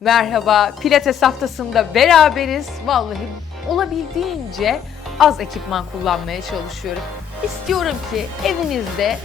Merhaba, Pilates haftasında beraberiz. Vallahi olabildiğince az ekipman kullanmaya çalışıyorum. İstiyorum ki evinizde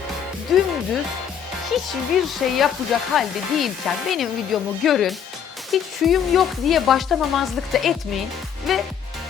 dümdüz hiçbir şey yapacak halde değilken benim videomu görün. Hiç şuyum yok diye başlamamazlık da etmeyin ve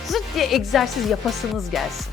zıt diye egzersiz yapasınız gelsin.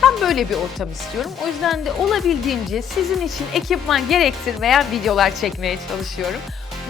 Tam böyle bir ortam istiyorum. O yüzden de olabildiğince sizin için ekipman gerektirmeyen videolar çekmeye çalışıyorum.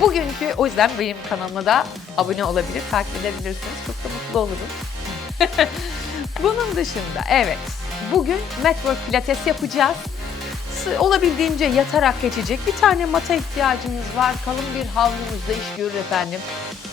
Bugünkü o yüzden benim kanalıma da abone olabilir, takip edebilirsiniz. Çok da mutlu olurum. Bunun dışında evet bugün Network Pilates yapacağız. Olabildiğince yatarak geçecek bir tane mata ihtiyacınız var. Kalın bir havlunuzda iş görür efendim.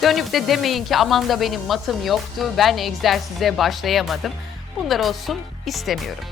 Dönüp de demeyin ki aman da benim matım yoktu, ben egzersize başlayamadım. Bunlar olsun istemiyorum.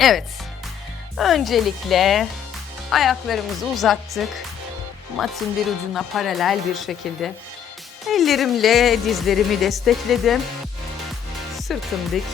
Evet, öncelikle ayaklarımızı uzattık. Matın bir ucuna paralel bir şekilde. Ellerimle dizlerimi destekledim. Sırtım dik.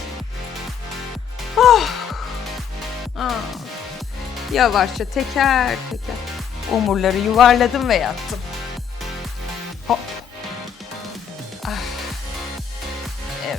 Oh. Ah. Yavaşça teker teker omurları yuvarladım ve yattım. Hop. Ah. Evet.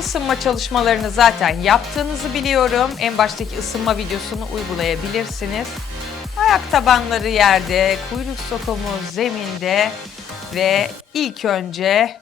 Isınma çalışmalarını zaten yaptığınızı biliyorum. En baştaki ısınma videosunu uygulayabilirsiniz. Ayak tabanları yerde, kuyruk sokumu zeminde ve ilk önce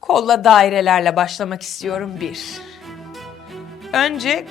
kolla dairelerle başlamak istiyorum. Bir. Önce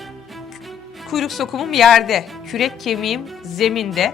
kuyruk sokumum yerde, kürek kemiğim zeminde.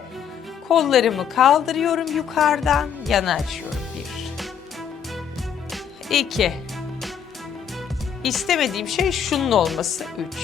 Kollarımı kaldırıyorum yukarıdan, yana açıyorum. Bir. İki. İstemediğim şey şunun olması. Üç.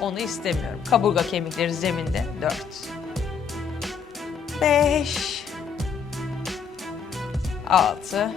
Onu istemiyorum. Kaburga kemikleri zeminde. Dört. Beş. Altı.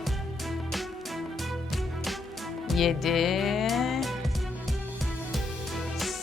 Yedi.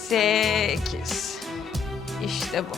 Sekiz. İşte bu.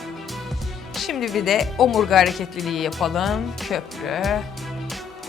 Şimdi bir de omurga hareketliliği yapalım. Köprü.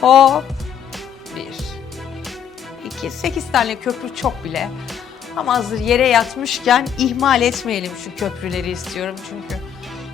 Hop. Bir. 2, 8 tane köprü çok bile. Ama hazır yere yatmışken ihmal etmeyelim şu köprüleri istiyorum çünkü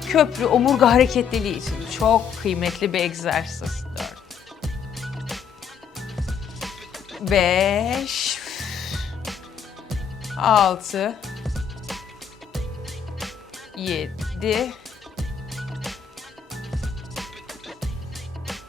köprü omurga hareketliliği için çok kıymetli bir egzersiz. 4 5 6 7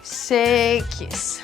8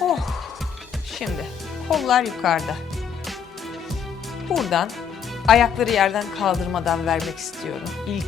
Oh Şimdi kollar yukarıda. Buradan ayakları yerden kaldırmadan vermek istiyorum. İlk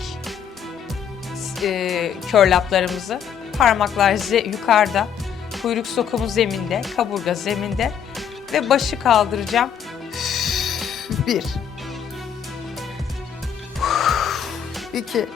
e, körlaplarımızı. Parmaklar yukarıda, kuyruk sokumu zeminde, kaburga zeminde ve başı kaldıracağım. Bir. İki.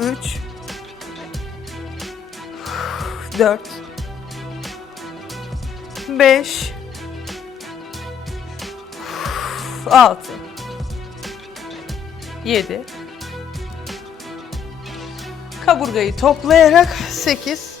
Üç. Dört. 5 6 7 Kaburgayı toplayarak 8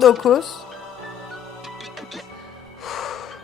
9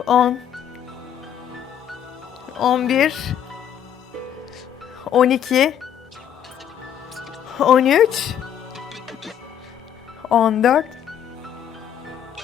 10 11 12 13 14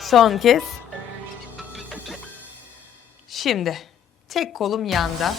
Son kez. Şimdi tek kolum yanda.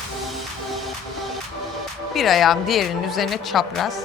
Bir ayağım diğerinin üzerine çapraz.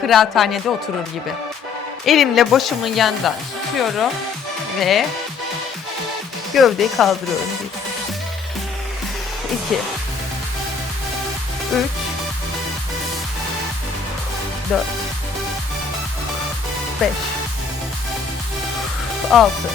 Kıraathanede oturur gibi. Elimle başımın yandan tutuyorum ve gövdeyi kaldırıyorum. Bir, iki, üç, dört, beş, altı.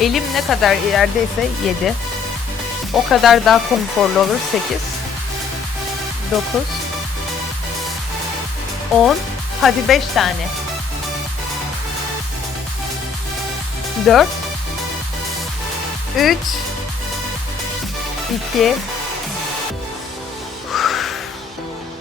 Elim ne kadar yerdeyse 7. O kadar daha konforlu olur 8. 9. 10. Hadi 5 tane. 4. 3. 2.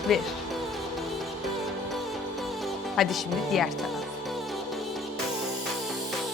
1. Hadi şimdi diğer taraf.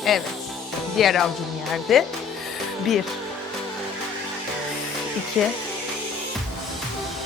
Evet. Diğer avucum yerde. Bir. iki,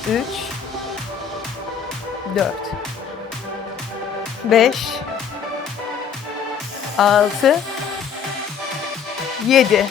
Üç. Dört. 5 6 7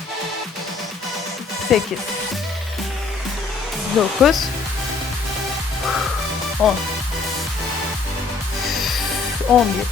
8 9 10 11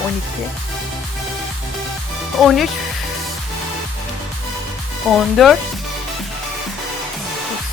12 13 14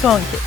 son kez.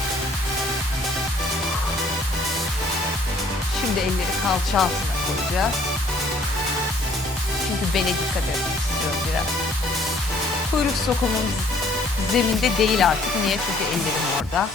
Şimdi elleri kalça altına koyacağız. Çünkü bele dikkat etmek istiyorum biraz. Kuyruk sokumumuz zeminde değil artık. Niye? Çünkü ellerim orada.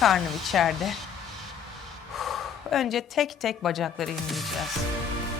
Karnım içeride. Önce tek tek bacakları indireceğiz.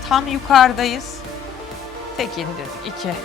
Tam yukarıdayız. Tek indirdik. İki.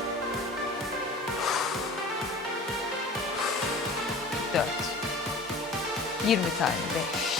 Dört. Yirmi tane. Beş.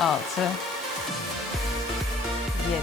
Altı. Yedi.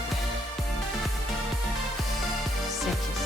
Sekiz.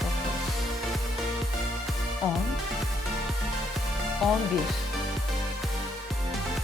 Dokuz. On. On bir.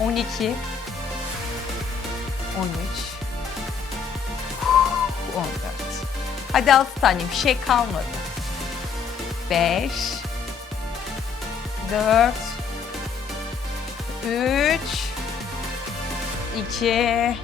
On iki. On üç. On dört. Hadi altı tane bir şey kalmadı. Beş. Dört. Üç. İki,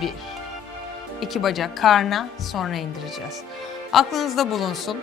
Bir. İki bacak karna sonra indireceğiz. Aklınızda bulunsun.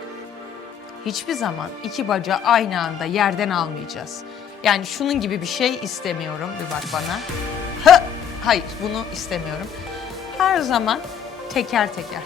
Hiçbir zaman iki bacağı aynı anda yerden almayacağız. Yani şunun gibi bir şey istemiyorum. Bir bak bana. Hı! Hayır bunu istemiyorum. Her zaman teker teker.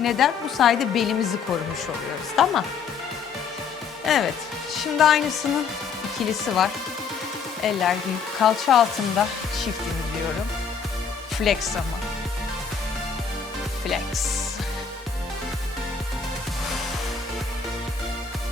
Neden? Bu sayede belimizi korumuş oluyoruz. Tamam. Evet. Şimdi aynısının ikilisi var. Eller büyük. Kalça altında çift indiriyorum. Flex ama. Flex.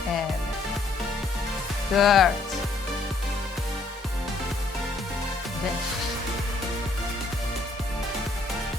Evet. Dört. Beş.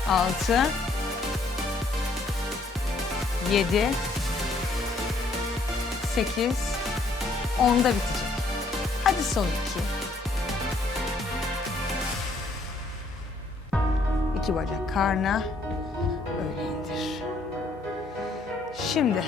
Altı. Yedi. Sekiz. Onda bitecek. Hadi son iki. İki bacak karna. Öyle indir. Şimdi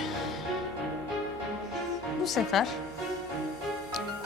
bu sefer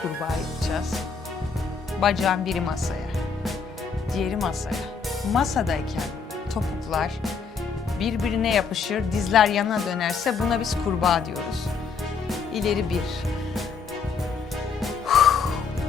kurbağa yapacağız. Bacağın biri masaya, diğeri masaya. Masadayken topuklar birbirine yapışır, dizler yana dönerse buna biz kurbağa diyoruz. İleri bir,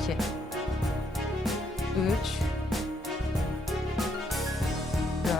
iki, üç,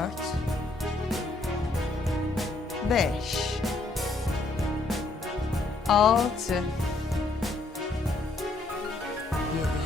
dört, beş, altı, yedi,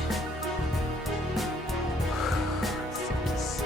sekiz,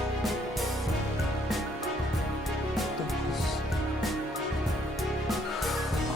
dokuz,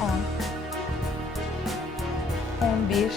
on, on bir,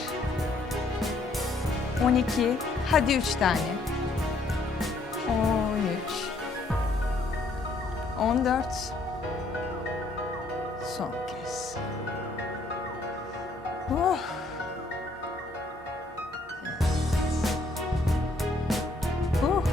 on iki, hadi üç tane, dört, son kez. Oh. Uh.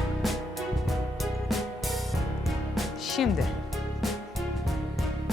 Şimdi.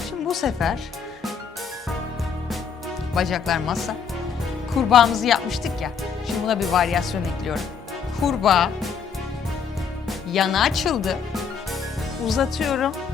Şimdi bu sefer bacaklar masa. Kurbağamızı yapmıştık ya. Şimdi buna bir varyasyon ekliyorum. Kurbağa yana açıldı. Uzatıyorum.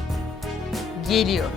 Geliyorum.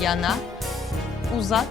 Yana uzat.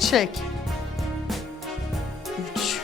Çek. Üç.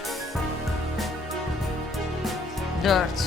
Dört.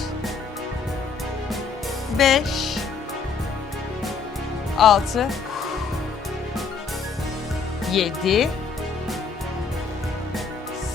Beş. Altı. Yedi.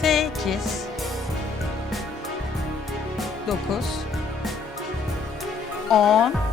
Sekiz. Dokuz. On.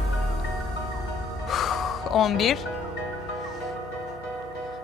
On bir.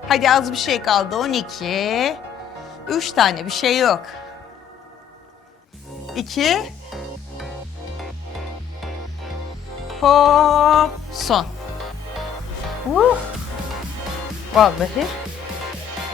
Hadi az bir şey kaldı. 12. 3 tane bir şey yok. 2. Hop. Son. Uh. Vallahi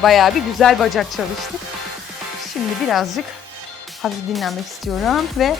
bayağı bir güzel bacak çalıştık. Şimdi birazcık Hafif dinlenmek istiyorum ve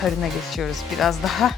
karına geçiyoruz biraz daha.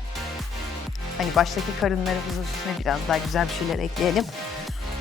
Hani baştaki karınlarımızın üstüne biraz daha güzel bir şeyler ekleyelim.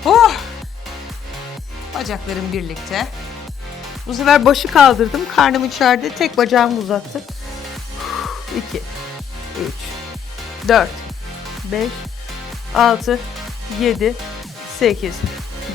Oh! Bacaklarım birlikte. Bu sefer başı kaldırdım. Karnım içeride. Tek bacağımı uzattım. 2, 3, 4, 5, 6, 7, 8,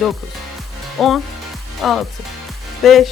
9, 10, 6, 5,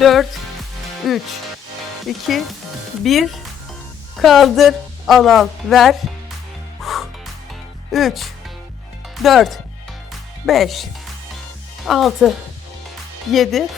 4, 3, 2, 1. Kaldır. Al al. Ver. 3, 4, 5, 6, 7,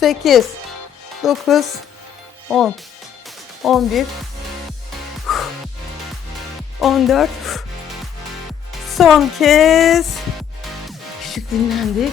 8, 9, 10, 11, 14. Son kez. Küçük dinlendik.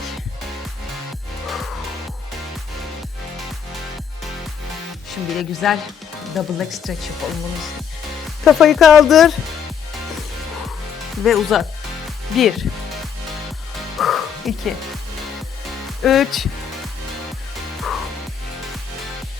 Şimdi de güzel double leg stretch yapalım için. Kafayı kaldır. Ve uzat. Bir. iki, Üç.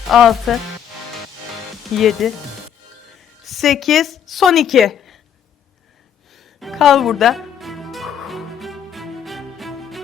Altı. Yedi. Sekiz. Son iki. Kal burada.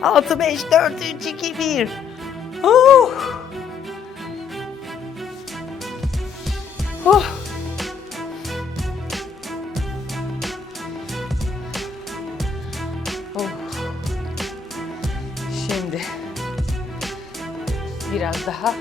Altı, beş, dört, üç, iki, bir. Oh. Oh. Oh. Daha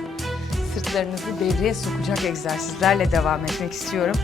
sırtlarınızı devreye sokacak egzersizlerle devam etmek istiyorum.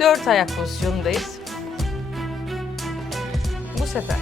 Dört ayak pozisyonundayız. Bu sefer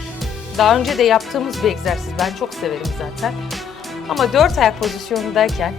daha önce de yaptığımız bir egzersiz. Ben çok severim zaten. Ama dört ayak pozisyonundayken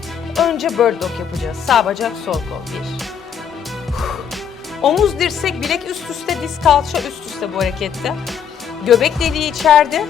önce bird dog yapacağız. Sağ bacak, sol kol. Bir. Omuz, dirsek, bilek üst üste, diz kalça üst üste bu harekette. Göbek deliği içeride,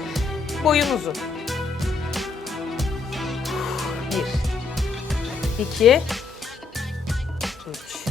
boyun uzun. 2 3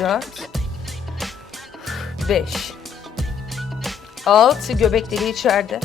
4 5 6 göbek deliği içeride.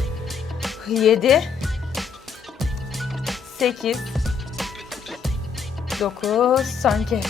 7 8 9 son kez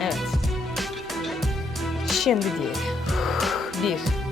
Evet. Şimdi diyelim. Bir.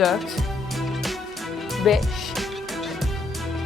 4 5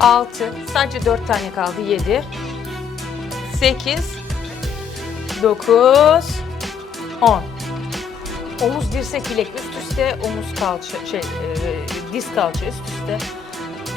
6 sadece 4 tane kaldı 7 8 9 10 Omuz dirsek bilek üst üste omuz kalça şey e, diz kalça üst üste.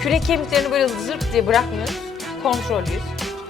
Kürek kemiklerini böyle zırt diye bırakmıyoruz kontrollüyüz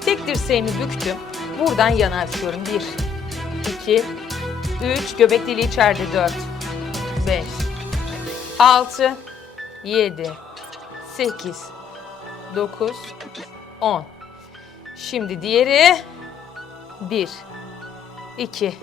tek dirseğimi büktüm buradan yana açıyorum 1 2 3 göbek dili içeride 4 5 altı, yedi, sekiz, dokuz, on. Şimdi diğeri. Bir, iki,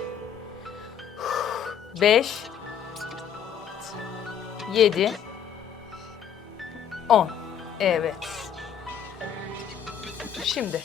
beş, yedi, on. Evet. Şimdi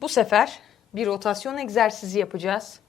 bu sefer bir rotasyon egzersizi yapacağız.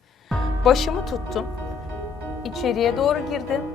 Başımı tuttum. İçeriye doğru girdim.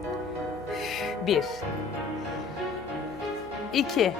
Bir. iki,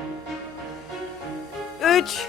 Üç.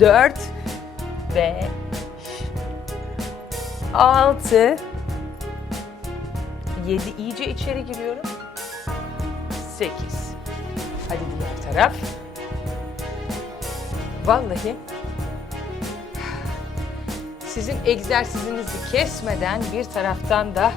Dört. Beş. Altı. Yedi. iyice içeri giriyorum. Sekiz. Hadi diğer taraf. Vallahi sizin egzersizinizi kesmeden bir taraftan da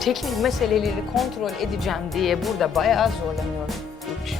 teknik meseleleri kontrol edeceğim diye burada bayağı zorlanıyorum. 3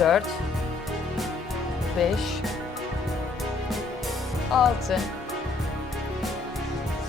4 5 6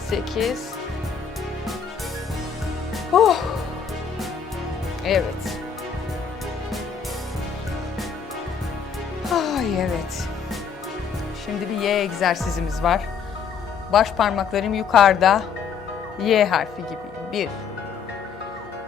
8 Oh. Evet. Ay evet. Şimdi bir Y egzersizimiz var. Baş parmaklarım yukarıda. Y harfi gibi. Bir,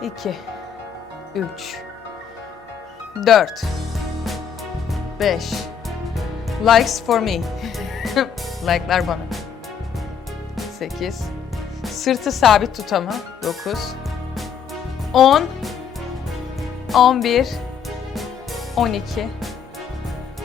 iki, üç, dört, beş. Likes for me. Like'lar bana. 8. Sırtı sabit tut ama. 9. 10. 11. 12.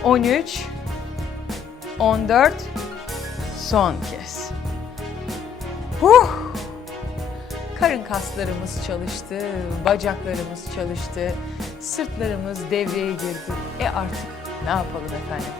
13. 14. Son kez. Huh! Karın kaslarımız çalıştı, bacaklarımız çalıştı, sırtlarımız devreye girdi. E artık ne yapalım efendim?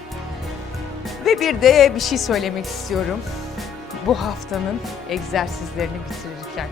Ve bir de bir şey söylemek istiyorum. Bu haftanın egzersizlerini bitirirken.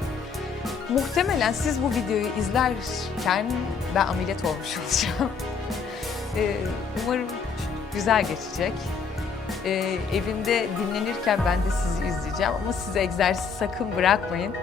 Muhtemelen siz bu videoyu izlerken ben ameliyat olmuş olacağım. Ee, umarım güzel geçecek. Ee, evimde dinlenirken ben de sizi izleyeceğim ama siz egzersiz sakın bırakmayın.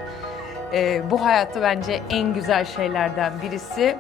Ee, bu hayatta bence en güzel şeylerden birisi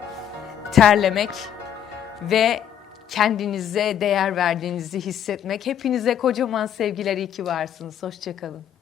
terlemek ve kendinize değer verdiğinizi hissetmek. Hepinize kocaman sevgiler, iyi ki varsınız. Hoşçakalın.